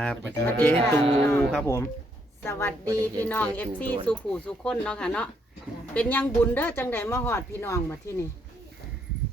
ครับสวัสดีสวัสดีเจ๊ค่ะตูครับผม สวัสดีพี่น้องเอฟซีสุผูสุคนเนาะค่ะเนาะเป็นยังบุญเด้อจังใดมาฮอดพี่น้องมาที่นี่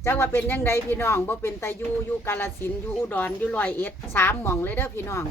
จักว่าเป็นยังไดพี่น้องบ่เป็นตาอยู่อยู่กาลสินธุ์อยู่อุดรอยู่ร้อยเอ็ดสามหม่องเลยเด้อพี่น้อง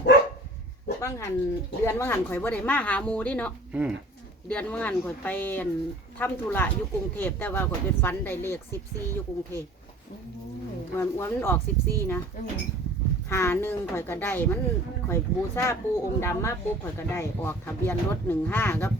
บางหันเดือนบางหันข่อยบ่ได้มาหาหมู่ดิเนาะอืมเดือนบางหันข่อยไปอั่นทำธุระอยู่กรุงเทพแต่ว่าข่อยไปฝันได้เลข14อยู่กรุงเทพเหมือนว่ามันออก14นะ หาหนึ่งข่อยก็ได้ มันข่อยบูซาปูองค์ดำมาปุ๊บข่อยก็ได้ออกทะเบียนรถหนึ่งห้ากับ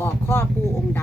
ออกข้อปูองค์ด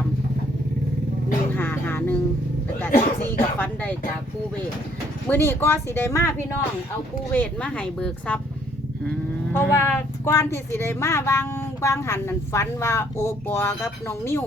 ำหนึ่งหาหาหนึ่งแล้วก็สิบสี่กับฟันได้จากปูเวทมื้อนี้ก็สิได้มาพี่น้อง เอาปูเวทมาให้เบิกทรัพย์อืมเพราะว่าก้อนที่สิได้มาบางบางหันนั่นฝันว่าโอปอกับน้องนิ้ว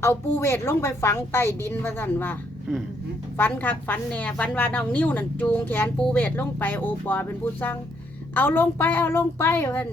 เอาปูเวทลงไปฝังใต้ดินว่าสั่นว่า อืมฟันคักฟันแหน่ฟันว่าน้องนิ้วนั่นจูงแขนปูเวทลงไปโอปอเป็นผู้สั่งเอาลงไปเอาลงไปว่าซั่น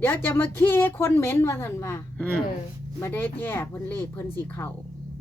เดี๋ยวจะมาขี้ให้คนเหม็นว่าสันว่าอืม มาได้แท้เพิ่นเลขเพิ่นสีเข่า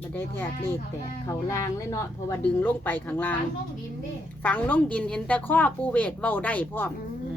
มาได้แท้เลขแต่เข่าล่างเลยเนาะเพราะว่าดึงลงไปข้างล่างลงดินเด้ฝังลงดินเห็นแต่ข้อปูเวทเว้าได้พร้อมอื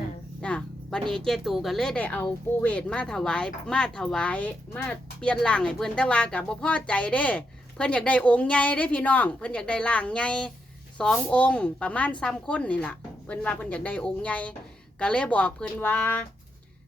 มจ้ะบัดนี้เจตูก็เลยได้เอาปูเวทมาถวายมาถวายมาเปลี่ยนร่างให้เพิ่นแต่ว่าก็บ่พอใจเด้ เพิ่นอยากได้องค์ใหญ่เด้พี่น้อง เพิ่นอยากได้ร่างใหญ่สององค์ ประมาณซ้ำคนนี่แหละเพิ่นว่าเพิ่นอยากได้องค์ใหญ่ก็เลยบอกเพิ่นว่า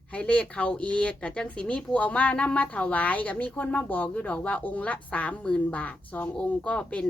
ให้เลขเขาอีกก็จังสิมีผู้เอามานํมาถวายก็มีคนมาบอกอยู่ดอกว่าองค์ละสามหมื่นบาทสององค์ก็เป็น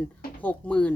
หกหมื่น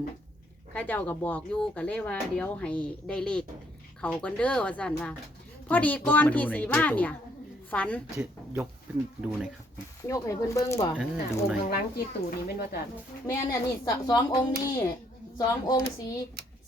ข้าเจ้าก็บอกอยู่ก็เลยว่าเดี๋ยวให้ได้เลขเขากันเด้อว่าสั่นว่า พอดีก่อนที่สีมาเนี่ย ฝันเจ๊ยกขึ้นดูหน่อยครับผมยกให้เพิ่นเบิ่งบ่เออดูองหน่อยค์ข้างหล้างจีตูนี่เป็นว่าจันแม่เนี่ยนี่สสององค์นี่สององค์สี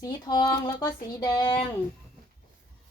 สีทองแล้วก็สีแดง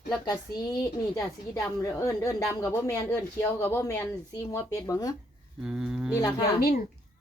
แล้วก็สีนี่จ้ะสีดำแล้วเอิ้นเอิ้นดำกับบ่แมนเอิ้นเขียวกับบ่แมนสีหัวเป็ดบ่เหรออืมนี่ล่ะเขียวนิ่น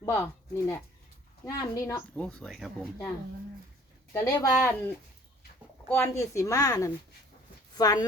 บ่นี่แหละงามดีเนาะโอ้สวยครับผมจ้ะ ก็เลยว่าอั่นก่อนที่สิมานั่นฝัน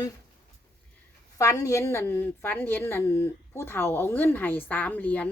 ฝันเห็นนั่นฝันเห็นนั่นผู้เฒ่าเอาเงินให้สามเหรียญ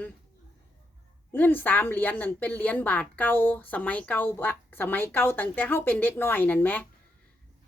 เงินสามเหรียญนั่นเป็นเหรียญบาทเก่าสมัยเก่าบะสมัยเก่าตั้งแต่เฮาเป็นเด็กน้อยนั่นแหม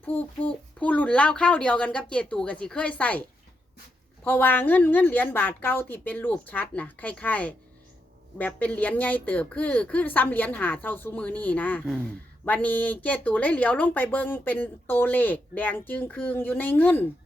ผู้ผู้ผู้รุ่นเล่าวข้าวเดียวกันกับเจตูก็สิเคยใส่เพราะว่าเงินเงินเหรียญบาทเก่าที่เป็นรูปชัดนะคล้ายๆแบบเป็นเหรียญใหญ่เติบคือคือซ้ำเหรียญหาเท่าซูมือนี่นะอืมวันนี้เจตูเลยเหลียวลงไปเบิงเป็นโตวเลข แดงจึงคืงอยู่ในเงินอืม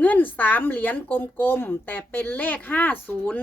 เงินสามเหรียญกลมๆ แต่เป็นเลขห้าศูนย์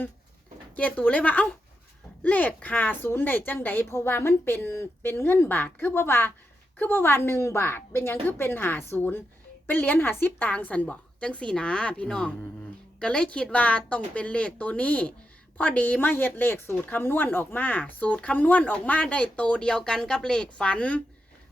เจตูเลยว่า เอ้า เลขห้าศูนย์ได้จังใดเพราะว่ามันเป็นเป็นเงินบาท คือว่าว่า คือว่าว่าหนึ่งบาท เป็นหยังคือเป็นหาศูนย์เป็นเหรียญหาสิบตางค์สันบอกจังสี่นะพี่น้องมก็เลยคิดว่าต้องเป็นเลขตัวนี้ พอดีมาเฮ็ดเลขสูตรคำนวณออกมา สูตรคำนวณออกมาได้โตวเดียวกันกับเลขฝัน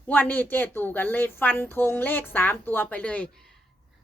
งวันนี้เจตูกันเลยฟันธงเลขสามตัวไปเลย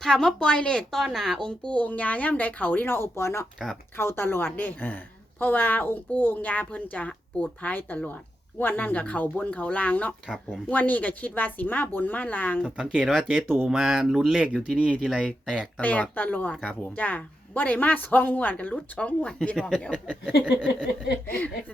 ถามว่าปล่อยเลขต้อนหนาองค์ปู่องค์ยาย่ำได้เขาที่เนาะโอปอเนาะครับเขาตลอดเด้ อ่า เพราะว่าองค์ปู่องค์ยาเพิ่นจะโปรดภัยตลอดงวดนั่นกับอืม เขาบนเขาลางเนาะครับผมงวันนี้ก็คิดว่าสีมาบนมาลางสังเกตว่าเจ๊ตูมาลุ้นเลขอยู่ที่นี่ทีไรแตกตแตลอกดตลอดครับผม จ้าบ่ได้มาสองงวดกันรุดสองงวดพี่น้องเดียว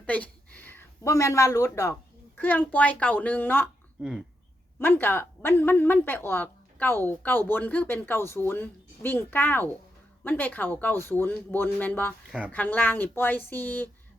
แต่บ่แม่นว่ารุดดอก เครื่องปล่อยเก่าหนึ่งเนาะ อืมมันก็มันมันมันไปออก เก่าเก่าบนคือเป็นเก่าศูนย์วิ่งเก้ามันไปเข่าเก่าศูนย์บนแม่นบ่ครับข้างล่างนี่ปล่อยซี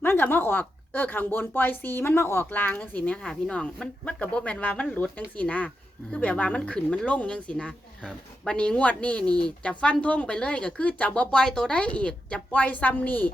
มันก็มาออกเออข้างบนปล่อยซีมันมาออกล่างจังซี่แหมค่ะ พี่น้องมันมันก็บ่แม่นว่ามันหลุดจังซี่นะคือแบบว่ามันขึ้นมันลงจังซี่นะครับบันนี้งวดนี่นี่จะฟันทงไปเลยก็คือจะบ่ปล่อยตัวได้อีก จะปล่อยซ้ำนี่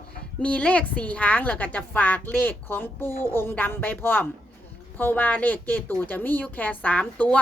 มีเลขสี่หางแล้วก็จะฝากเลขของปูองค์ดำไปพร้อม เพราะว่าเลขเกตูจะมีอยู่แค่สามตัว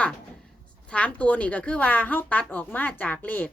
สามตัวนี่ก็คือว่าเฮาตัดออกมาจากเลข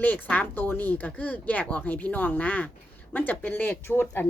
เลขสามตัวนี่ก็คือแยกออกให้พี่น้องนะ มันจะเป็นเลขชุดอัน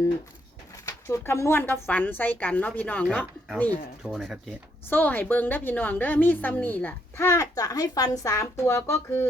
ชุดคำนวณกับฝันใส่กันเนาะพี่น้องครับเนาะเอานี่ โชว์หน่อยครับเจ๊โซ่ให้เบิงเด้อพี่น้องเด้อมีซัมนี่ล่ะถ้าจะให้ฟันสามตัวก็คือ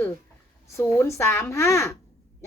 ศูนย์สามห้า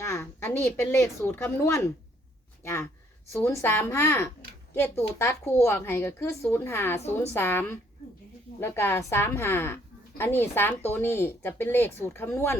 อ่าอันนี้เป็นเลขสูตรคำนวณอ่าศูนย์สามห้าเกตูตัดคู่ออกให้ก็คือศูนย์ห้าศูนย์สามแล้วก็สามห้า อันนี้สามตัวนี้จะเป็นเลขสูตรคำนวณ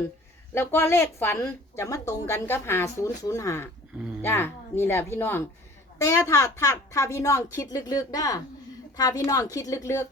แล้วก็เลขฝันจะมาตรงกันกับหาศูนย์ศูนย์หาอืมจ้านี่แหละพี่น้อง แต่ถ้าถ้าถ้าพี่น้องคิดลึกๆได้ถ้าพี่น้องคิดลึก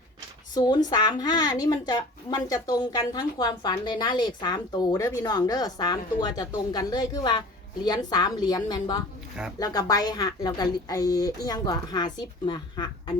ๆศูนย์สามห้านี่มันจะมันจะตรงกันทั้งความฝันเลยนะเลขสามตัวเด้อพี่น้องเด้อสามตัวจะตรงกันเลยคือว่าเหรียญสามเหรียญแมนบอครับแล้วก็ใบหะแล้วก็ไอ้อีหยังก็หาซิปมาหาอัน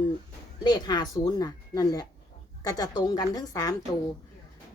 เลขหาศูนย์นะนั่นแหละ ก็จะตรงกันทั้งสามตัว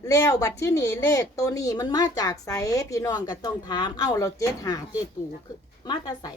แล้วบัดที่นี่เลขตัวนี้มันมาจากไสพี่น้องก็ต้องถาม เอ้าเราเจ็ดหาเจตูคือมาจากไส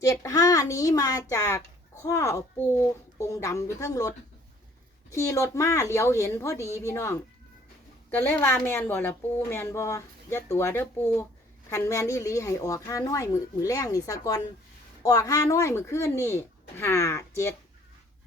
เจ็ดห้านี้มาจากข้อปูองค์ดำอยู่ทั้งรถขี่รถมาเลี้ยวเห็นพอดีพี่น้อง ก็เลยว่าแมนบ่ละปูแมนบ่อย่าตัวเด้อปูคันแมนอีหลีให้ออกห้าน้อยมือมือแรงนี่สะก่อนออกห้าน้อยมือขึ้นนี่หาเจ็ด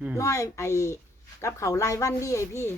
อืมน้อยไอ้ กับเขารายวันดีไอพี่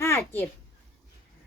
ห้าเจ็ด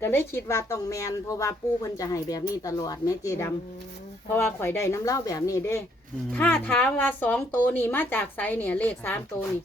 ก็เลยคิดว่าต้องแมนเพราะว่าปู่เพิ่นจะให้แบบนี้ตลอดแม่เจดำเพราะว่าข่อยได้น้ำเหล้าแบบนี้เด้อืมถ้าถามว่าสองตัวนี่มาจากไซเนี่ยเลขสามตัวนี่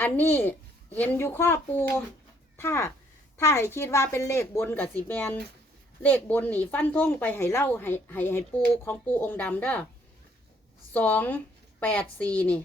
อันนี้เห็นอยู่ข้อปู ถ้าถ้าให้คิดว่าเป็นเลขบนกับสิแมนเลขบนนี่ฟันทงไปให้เล่าให้ให้ให้ปูของปูองค์ดำเด้อสองแปดสี่นี่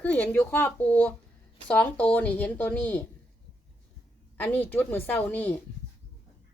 คือเห็นอยู่ข้อปู สองตัวนี่เห็นตัวนี้ อันนี้จุดมือเศร้านี่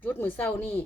จุดมือเศร้านี่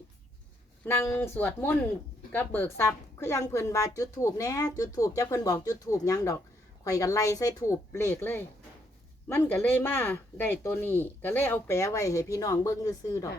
นั่งสวดมนต์กับเบิกทรัพย์คือยังเพิ่นว่าจุดถูบแน่จุดถูบจ้าเพิ่นบอกจุดถูบยังดอกข่อยกันไล่ใส่ถูบเลขเลย มันก็เลยมาได้ตัวนี้ ก็เลยเอาแปะไว้ให้พี่น้องเบิ้งซื้อดอก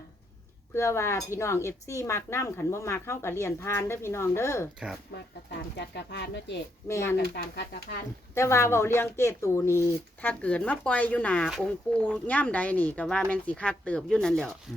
เพื่อว่าพี่น้องเอฟซีมักน้ำขันบ่มักเข้ากับเรียนพานเด้อพี่น้องเด้อ ครับ มากระตามจัดกระพานเนาะเจ๊แม่นากระตามคัดกระพานแต่ว่าเว้าเลี้ยงเกตูนี่ถ้าเกิดมาปล่อยอยู่หน้าองค์ปู่ย่ามใดนี่ก็ว่าแม่นสิคักเติบอยู่นั่นแหล้วอื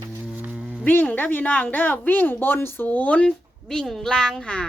มวิ่งเด้อพี่น้องเด้อวิ่งบนศูนย์วิ่งล่างหา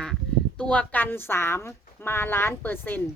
ตัวกันสามมาล้านเปอร์เซ็นต์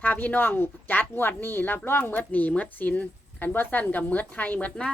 ถ้าพี่น้องจัดงวดนี้รับรองเมดหนีเมดสิน กันว่าสั้นกับเมดไทยเมดหน้า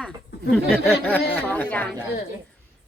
สองอย่างเออ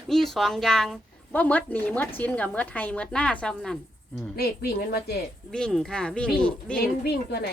มีสองอย่างบ่เมดหนีเมดสินกับเมดไทยเมดหน้าซ้ำนั่นอืมเลขวิ่งกันมาเจ๊วิ่งค่ะ วิ่งวิ่งนี่วิ่เน้งนวิ่งตัวไหน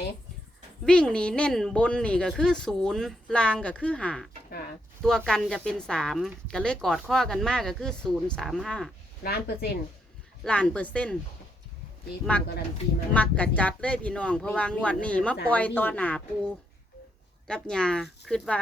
วิ่งนี่เน้นบนนี่ก็คือศูนย์ล่างก็คือหาค่ะตัวกันจะเป็นสามก็เลยกอดข้อกันมากก็คือศูนย์สามห้าล้านเปอร์เซ็นต์ล้านเปอร์เซ็นต์ เจ๊มัก การันตีมามักกะจัดเลยพี่น้องเพราะว่างวดนี้มาปล่อยต่อหน้าปู กับยาคิดว่า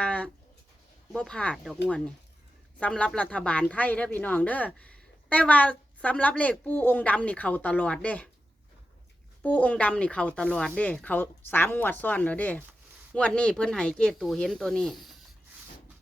บ่พลาดดอกงวดนี่สำหรับรัฐบาลไทยเด้อพี่น้องเด้อแต่ว่าสำหรับเลขปูองค์ดำนี่เขาตลอดเด้ ปูองค์ดำนี่เขาตลอดเด้ เขาสามงวดซ้อนแล้วเด้ งวดนี้เพิ่นให้เจตูเห็นตัวนี้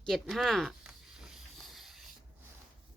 เจ็ดห้า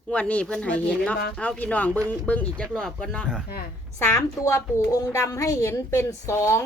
งวดนี้เพิ่นให้เห็นเนาะ เอาพี่น้องเบิ่งเบิ่งอีกจักรอบก่อนเนาะอะค่ะสามตัวปู่องค์ดำให้เห็นเป็นสอง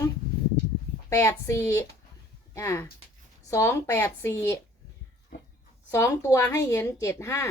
แปดสี่อ่า สองแปดสี่สองตัวให้เห็นเจ็ดห้า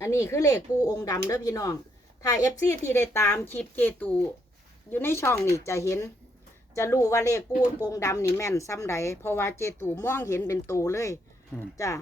อันนี้คือเลขปู่องค์ดำเด้อพี่น้อง ถ้าเอฟซีที่ได้ตามคลิปเกตู อยู่ในช่องนี่จะเห็น จะรู้ว่าเลขปู่องค์ดำนี่แม่นซ้ำใดเพราะว่าเจตูมองเห็นเป็นตัวเลยอืมจ้ะ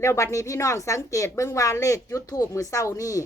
แล้วบัดนี้พี่น้องสังเกตเบื้องว่าเลขยุดทูบมือเศร้านี่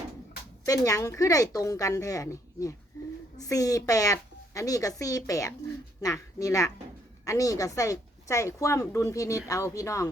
เป็นหยังคือได้ตรงกันแท้นี่เนี่ยสี่แปดอันนี้ก็สี่แปดนะนี่แหละอันนี้ก็ใส่ ใส่ความดุลพินิษเอาพี่น้อง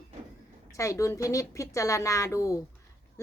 ใส่ดุลพินิษพิจารณาดู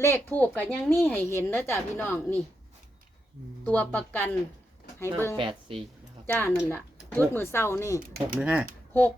เลขทูบก็ยังนี่ให้เห็นนะจ้ะพี่น้องนี่ ตัวประกันให้เบิ้งแปดสี่นะครับจ้านั่นแหละจุดมือเศร้านี่หกหรือห้าหก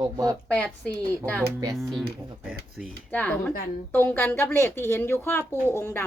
หกหเบอร์กแปดสี่จ้าหกแปดสี่นะครับแปดสี่จ้าตรงมันกัน ตรงกันกับเลขที่เห็นอยู่ข้อปูองค์ด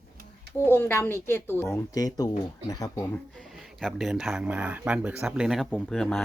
ำปูองค์ดำนี่เกตูของเจตูนะครับผมครับเดินทางมาบ้านเบิกทรัพย์เลยนะครับผมเพื่อมา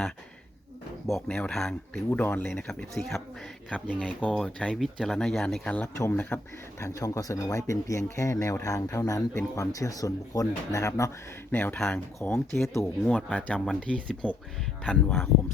บอกแนวทางถึงอุดรเลยนะครับ FC ครับครับยังไงก็ใช้วิจารณญาณในการรับชมนะครับ ทางช่องก็เสนอไว้เป็นเพียงแค่แนวทางเท่านั้นเป็นความเชื่อส่วนบุคคลนะครับเนาะแนวทางของเจตูงวดประจำวันที่ 16 ธันวาคม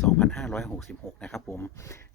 2566 นะครับผม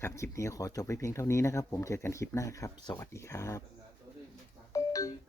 ครับคลิปนี้ขอจบไปเพียงเท่านี้นะครับ ผมเจอกันคลิปหน้าครับ สวัสดีครับ